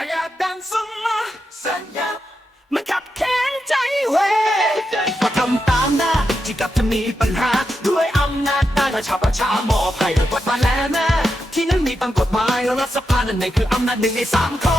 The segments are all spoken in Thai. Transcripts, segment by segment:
อาอยากดังสมาสัญญามันขับแค้นใจเว้ยพอทำตามหน้าที่กลับจะมีปัญหา ด้วยอำนาจได้ประชาประชามอบให้กฎหมายแล้วนะที่นั้นมีบางกฎหมายรัฐสภานั่นเองคืออำนาจหนึ่งในสามข้อ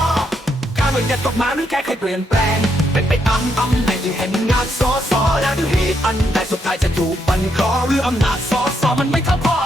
การบัญญัติกฎหมายหรือแก้ไขเปลี่ยนแปลง เป็นไปตามตำแหน่งที่เห็นงานสอสอแล้วด้วยเหตุอันใดสุดท้ายจะถูกบันคอหรืออำนาจสอสอมันไม่เท่าพ่อ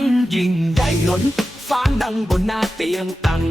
ช่างยิ่งใหญ่ล้นฟ้าดังบนหน้าเตียงตัง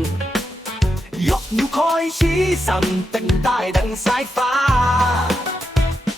ยกนิ้วคอยชี้สั่งเป็นได้ดังสายฟ้า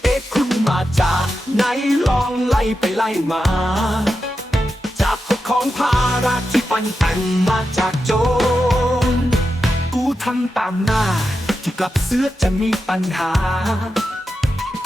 เอ๊ะคุณมาจากไหนลองไล่ไปไล่มา จากพวกของภาระที่ปันแต่งมาจากโจรกูทำตามหน้าที่กลับเสื้อจะมีปัญหา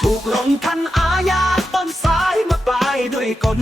ถูกลงทันอาญาต้นสายมาปลายด้วยกล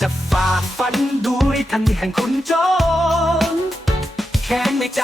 จะฝ่าฟันด้วยทันแห่งคุณโจรแค้นในใจ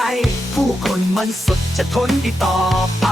ผู้คนมันสุดจะทนอีกต่อไป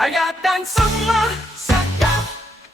อายากดังสมาสักดับ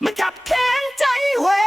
มันขับแค้นใจเว้ย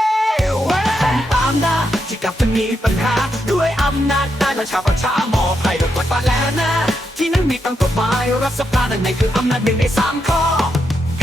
เว้ยทำตามหน้าที่กลับจะมีปัญหา ด้วยอำนาจได้ประชาประชามอบให้ด้วยกฎหมาแล้วนะ ที่นั้นมีตั้งกฎหมายรัฐสภานั่นเองคืออำนาจหนึ่งในสามข้อ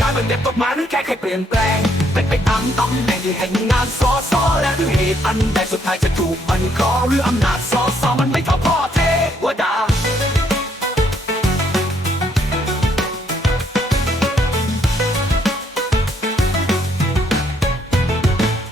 การบัญญัติกฎหมายหรือแก้ไขเปลี่ยนแปลง เป็นไปตามตำแหน่งที่แห่งงานสอสอและด้วยเหตุอันใดสุดท้ายจะถูกบันคอหรืออำนาจสอสอมันไม่เท่าพ่อเทวดา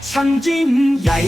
ช่างยิ่งใหญ่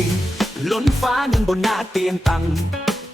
ล้นฟ้านั้นบนหน้าเตียงตัง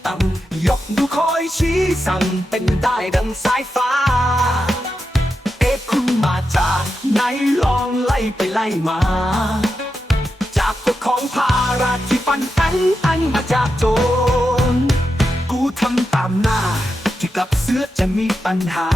ตังยกดูคอยชี้สั่งเป็นได้ดังสายฟ้า จากไหนลองไล่ไปไล่มา จากพวกของภาระที่ปันปันอันมาจากโจรกูทำตามหน้า ที่กลับเสื้อจะมีปัญหา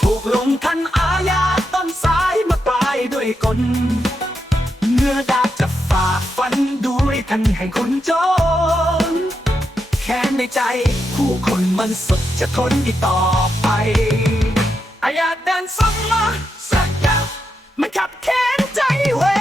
ถูกลงทันอาญาต้นสายมาปลายด้วยกลเมื่อดาจะฝ่าฟันด้วยทันแห่งคุณโจรแค้นในใจ ผู้คนมันสดจะทนอีกต่อไป นสมมาสักยาวมันขับแค้นใจเว้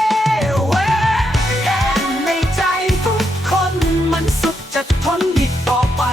เว้ยแค้นในใจทุกคนมันสุดจะทนอีกต่อไป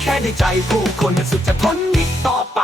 แค่ในใจผู้คนมันสุดจะทนอีกต่อไป